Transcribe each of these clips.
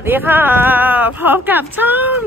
วัสดีค่ะ พร้อมกับช่อง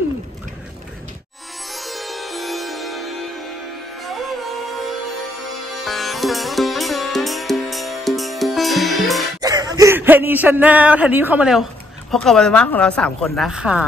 เทนนีชาแนลเทนนีเข้ามาเร็วพบกับวันว่างของเราสามคนนะคะ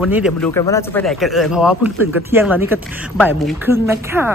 วันนี้เดี๋ยวมาดูกันว่าเราจะไปไหนกันเอ่ย เพราะว่าเพิ่งตื่นก็เที่ยงแล้วนี่ก็บ่ายโมงครึ่งนะคะ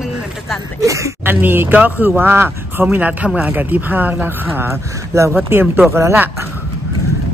มึงเหมือนประจันตัวเองอันนี้ก็คือว่าเขามีนัดทำงานกันที่ภาคนะคะ เราก็เตรียมตัวกันแล้วแหละ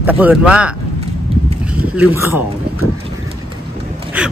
แต่เพิ่นว่า ลืมของ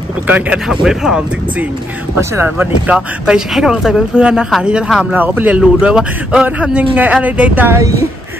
อุปกรณ์การทำไม่พร้อมจริง ๆ เพราะฉะนั้นวันนี้ก็ไปให้กำลังใจเพื่อนๆนะคะ ที่จะทำเราก็ไปเรียนรู้ด้วยว่า เออทำยังไงอะไรใด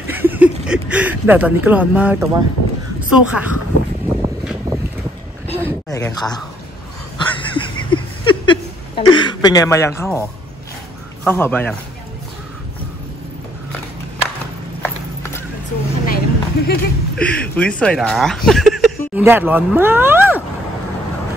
ๆแต่ตอนนี้ก็ร้อนมากแต่ว่า สู้ค่ะอะไรกันคะเป็นไงมายังข้าวหอข้าวหอมายัง อุ้ยสวยนะนี่แดดร้อนมาก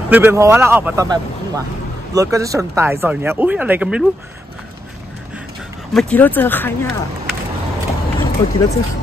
หรือเป็นเพราะว่าเราออกมาตอนแบบนี้วะรถก็จะชนตายซอยเนี้ยอุ้ยอะไรกันไม่รู้ เมื่อกี้เราเจอใครอะเมื่อกี้เราเจอใคร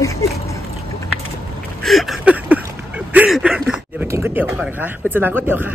เดี๋ยวไปกินก๋วยเตี๋ยวก่อนนะคะไปเจอร้านก๋วยเตี๋ยวค่ะ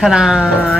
ธนา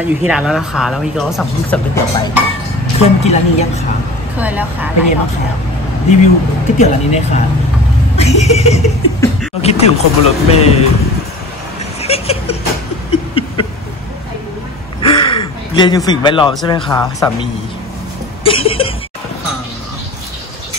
อยู่ที่ร้านแล้วนะคะ แล้วมีก็สั่งเพิ่งสั่งก๋วยเตี๋ยวไปเพื่อนกินร้านนี้ยังคะเคยแล้วค่ะเป็นไงบ้างคะรีวิวก๋วยเตี๋ยวร้านนี้หน่อยค่ะเราคิดถึงคนบนรถเมล์เรียนอยู่สิ่งแวดล้อมใช่ไหมคะสามี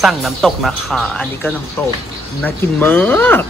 สั่งน้ำตกนะคะ อันนี้ก็น้ำตกน่ากินมาก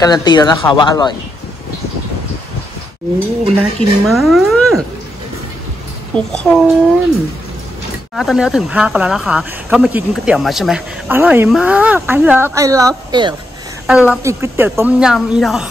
การันตีแล้วนะคะว่าอร่อย โอ้น่ากินมากทุกคนตอนนี้เราถึงภาคกันแล้วนะคะ ก็เมื่อกี้กินก๋วยเตี๋ยวมาใช่ไหมอร่อยมาก I love I love it I love อีกก๋วยเตี๋ยวต้มยำอีดอก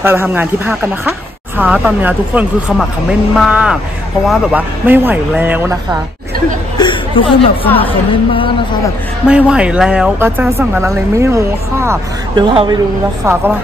เราไปทำงานที่ภาคกันนะคะค่ะตอนนี้ทุกคนคือขมักขม้นมาก เพราะว่าแบบว่าไม่ไหวแล้วนะคะ ทุกคนแบบขมักขม้นมากนะคะแบบไม่ไหวแล้วอาจารย์สั่งอะไรไม่รู้ค่ะ เดี๋ยวพาไปดูนะคะก็มา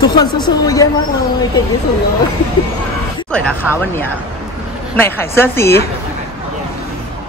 ทุกคนสู้ๆเยี่ยมมากเลยเก่งที่สุดเลยสวยนะคะวันเนี้ยไหนขายเสื้อสี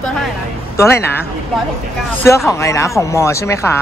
ตัวเท่าไหร่นะตัวอะไรนะ ร้อยหกสิบเก้าเสื้อของอะไรนะ ของมอใช่ไหมคะ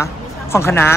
ของคณะ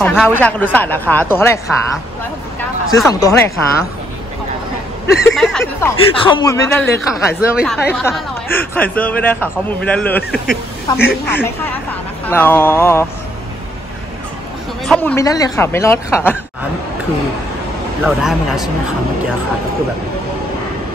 ของภาควิชาครุศาสตร์นะคะ ตัวเท่าไหร่คะร้อยหกสิบเก้าค่ะซื้อสองตัวเท่าไหร่คะ ไม่ค่ะซื้อสองข้อมูลไม่ได้เลยค่ะขายเสื้อไม่ได้ค่ะสามร้อยขายเสื้อไม่ได้ค่ะ ข้อมูลไม่ได้เลยทำบุญค่ะไปค่ายอาสานะคะ เนาะ ข้อมูลไม่นั่นเลยค่ะ ไม่รอดค่ะคือเราได้มาแล้วใช่ไหมคะเมื่อกี้ค่ะก็คือแบบ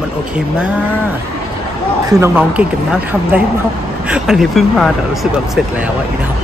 มันโอเคมาก คือน้องๆเก่งกันมากทำได้มาก อันนี้เพิ่งมาแต่รู้สึกแบบเสร็จแล้วอะอีดาว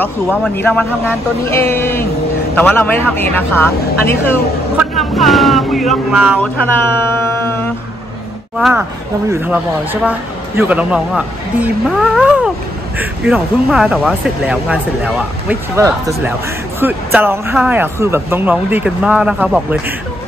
ก็คือว่าวันนี้เรามาทำงานตัวนี้เอง แต่ว่าเราไม่ได้ทำเองนะคะ อันนี้คือคนทำค่ะผู้อยู่ของเราทานาว่าเรามาอยู่ทาราบอลใช่ปะอยู่กับน้องๆอะ ดีมากพี่หลองเพิ่งมาแต่ว่าเสร็จแล้วงานเสร็จแล้วอะ ไม่คิดว่าแบบจะเสร็จแล้ว คือจะร้องไห้อะคือแบบน้องๆดีกันมากนะคะ บอกเลย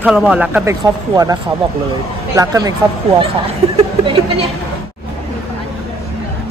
ทาราบอลรักกันเป็นครอบครัวนะคะ บอกเลย รักกันเป็นครอบครัวค่ะเป็นเนี่ย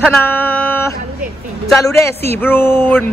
ธนา จารุเดชสีบรูน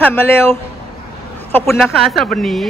หันมาเร็ว ขอบคุณนะคะสำหรับวันนี้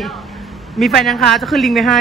มีแฟนยังคะจะขึ้นลิงก์ไปให้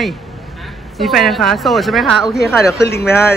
มีแฟนยังคะโสดใช่ไหมคะ โอเคค่ะ เดี๋ยวขึ้นลิงก์ไปให้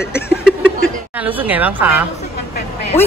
รู้สึกไงบ้างคะ รู้สึกมันแปลกๆอุ้ย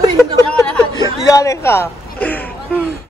อุ้ยยอดเลยค่ะยอดเลยค่ะ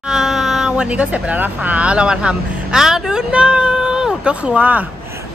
อ่าวันนี้ก็เสร็จไปแล้วนะคะ เรามาทำอาดูโนก็คือว่า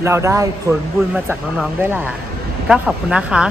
เราได้ผลบุญมาจากน้องๆด้วยแหละ ก็ขอบคุณนะคะ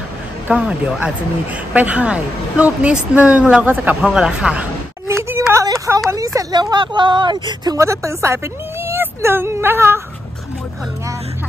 ก็เดี๋ยวอาจจะมีไปถ่ายรูปนิดนึงแล้วก็จะกลับห้องกันแล้วค่ะวันนี้ดีมากเลยค่ะวันนี้เสร็จเร็วมากเลย ถึงว่าจะตื่นสายไปนิดนึงนะคะขโมยผลงานค่ะ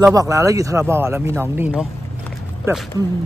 เราบอกแล้วเราอยู่ทรบอเรามีน้องดีเนาะแบบอืม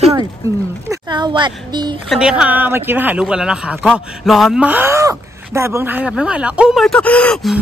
ใช่อืมสวัสดีสวัสดีค่ะเมื่อกี้ไปถ่ายรูปกันแล้วนะคะ ก็ร้อนมากแดดเมืองไทยแบบไม่ไหวแล้ว โอ้ my god อู้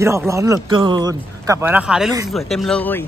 ยดอกร้อนเหลือเกิน กลับมานะคะ ได้รูปสวยๆเต็มเลย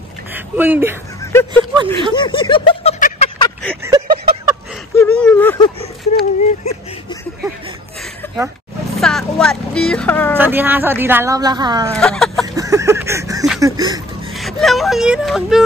มึงเดี๋ยว มันยังอยู่ยังไม่อยู่เลยสวัสดีค่ะ สวัสดีค่ะ สวัสดีร้านรอบแล้วค่ะ แล้วมึงยี่ดอกดู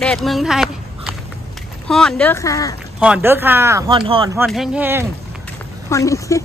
แดดเมืองไทยห่อนเด้อค่ะหอนเด้อค่ะหอนหอนหอนแห้งห่อนนี่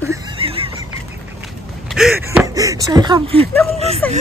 ๆใช้คำผิดแล้วมึงดูสิ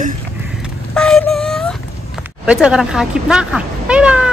ไปแล้ว ไปเจอกันนะคะคลิปหน้าค่ะ บ๊ายบาย